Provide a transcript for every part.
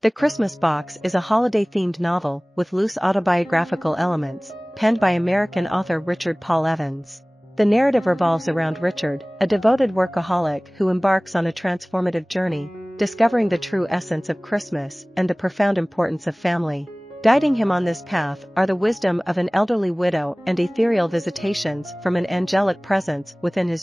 The Christmas Box is a holiday-themed novel with loose autobiographical elements, penned by American author Richard Paul Evans. The narrative revolves around Richard, a devoted workaholic who embarks on a transformative journey, discovering the true essence of Christmas and the profound importance of family. Guiding him on this path are the wisdom of an elderly widow and ethereal visitations from an angelic presence within his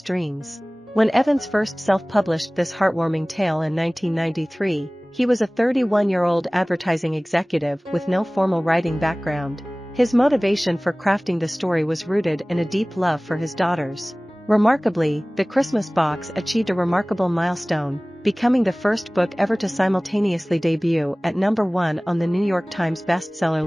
dreams. When Evans first self-published this heartwarming tale in 1993, he was a 31-year-old advertising executive with no formal writing background. His motivation for crafting the story was rooted in a deep love for his daughters. Remarkably, The Christmas Box achieved a remarkable milestone, becoming the first book ever to simultaneously debut at number one on the New York Times bestseller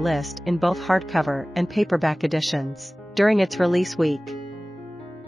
list in both hardcover and paperback editions during its release week.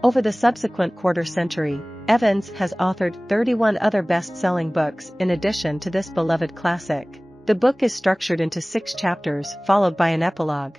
Over the subsequent quarter century, Evans has authored 31 other best-selling books in addition to this beloved classic. The book is structured into six chapters followed by an epilogue.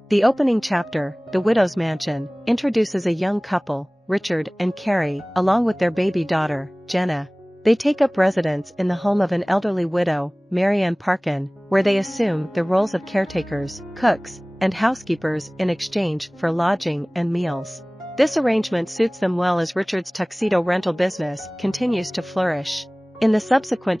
The opening chapter, The Widow's Mansion, introduces a young couple, Richard and Keri, along with their baby daughter, Jenna. They take up residence in the home of an elderly widow, Mary Ann Parkin, where they assume the roles of caretakers, cooks, and housekeepers in exchange for lodging and meals. This arrangement suits them well as Richard's tuxedo rental business continues to flourish. In the subsequent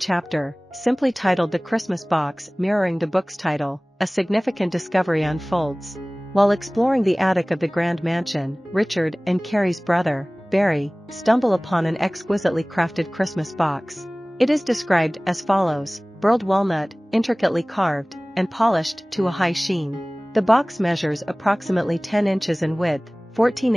chapter, simply titled The Christmas Box mirroring the book's title, a significant discovery unfolds. While exploring the attic of the Grand Mansion, Richard and Keri's brother, Barry, stumble upon an exquisitely crafted Christmas box. It is described as follows, burled walnut, intricately carved, and polished to a high sheen. The box measures approximately 10 inches in width, 14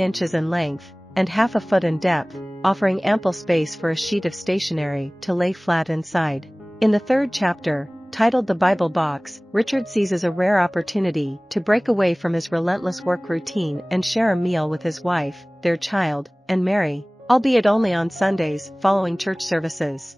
inches in length, and half a foot in depth, offering ample space for a sheet of stationery to lay flat inside. In the third chapter, titled The Bible Box, Richard seizes a rare opportunity to break away from his relentless work routine and share a meal with his wife, their child, and Mary, albeit only on Sundays following church services.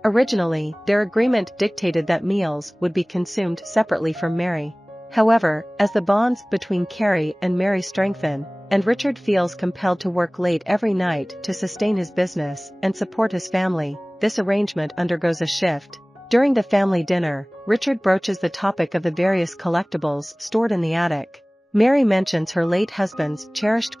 Originally, their agreement dictated that meals would be consumed separately from Mary. However, as the bonds between Keri and Mary strengthen, and Richard feels compelled to work late every night to sustain his business and support his family, this arrangement undergoes a shift. During the family dinner, Richard broaches the topic of the various collectibles stored in the attic. Mary mentions her late husband's cherished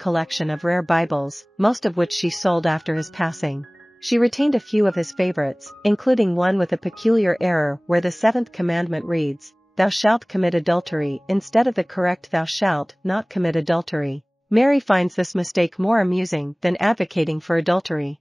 collection of rare Bibles, most of which she sold after his passing. She retained a few of his favorites, including one with a peculiar error where the seventh commandment reads, Thou shalt commit adultery instead of the correct Thou shalt not commit adultery. Mary finds this mistake more amusing than advocating for adultery.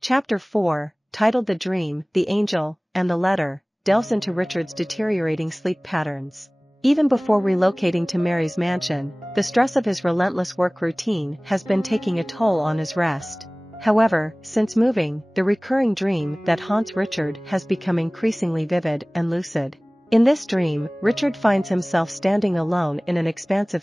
Chapter 4, titled The Dream, the Angel, and the Letter, delves into Richard's deteriorating sleep patterns. Even before relocating to Mary's mansion, the stress of his relentless work routine has been taking a toll on his rest. However, since moving, the recurring dream that haunts Richard has become increasingly vivid and lucid. In this dream, Richard finds himself standing alone in an expansive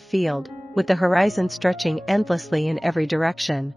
field, with the horizon stretching endlessly in every direction.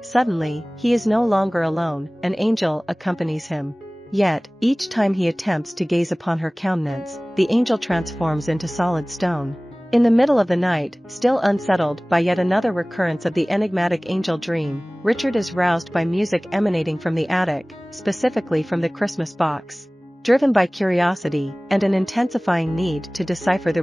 Suddenly, he is no longer alone, an angel accompanies him. Yet, each time he attempts to gaze upon her countenance, the angel transforms into solid stone. In the middle of the night, still unsettled by yet another recurrence of the enigmatic angel dream, Richard is roused by music emanating from the attic, specifically from the Christmas box. Driven by curiosity and an intensifying need to decipher the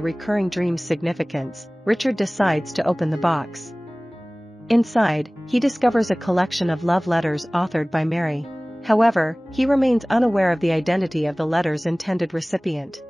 recurring dream's significance, Richard decides to open the box. Inside, he discovers a collection of love letters authored by Mary. However, he remains unaware of the identity of the letter's intended recipient.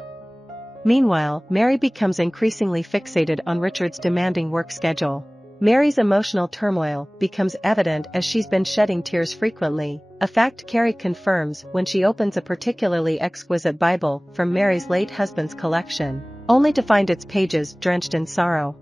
Meanwhile, Mary becomes increasingly fixated on Richard's demanding work schedule. Mary's emotional turmoil becomes evident as she's been shedding tears frequently, a fact Keri confirms when she opens a particularly exquisite Bible from Mary's late husband's collection, only to find its pages drenched in sorrow.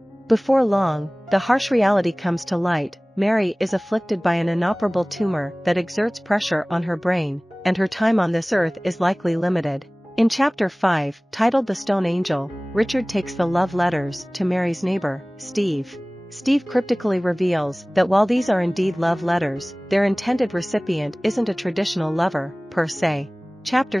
Before long, the harsh reality comes to light, Mary is afflicted by an inoperable tumor that exerts pressure on her brain, and her time on this earth is likely limited. In chapter 5, titled The Stone Angel, Richard takes the love letters to Mary's neighbor, Steve. Steve cryptically reveals that while these are indeed love letters, their intended recipient isn't a traditional lover, per se. Chapter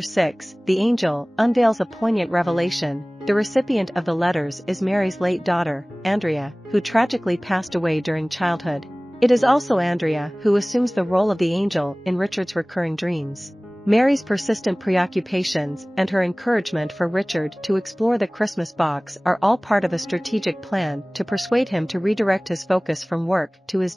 6, The Angel, unveils a poignant revelation. The recipient of the letters is Mary's late daughter, Andrea, who tragically passed away during childhood. It is also Andrea who assumes the role of the angel in Richard's recurring dreams. Mary's persistent preoccupations and her encouragement for Richard to explore the Christmas box are all part of a strategic plan to persuade him to redirect his focus from work to his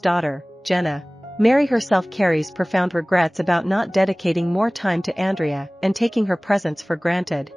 daughter, Jenna. Mary herself carries profound regrets about not dedicating more time to Andrea and taking her presence for granted.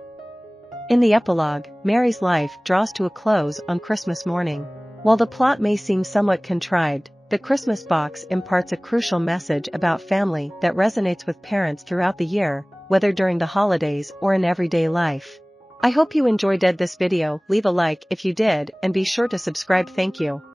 In the epilogue, Mary's life draws to a close on Christmas morning. While the plot may seem somewhat contrived, the Christmas box imparts a crucial message about family that resonates with parents throughout the year, whether during the holidays or in everyday life. I hope you enjoyed this video, leave a like if you did and be sure to subscribe thank you.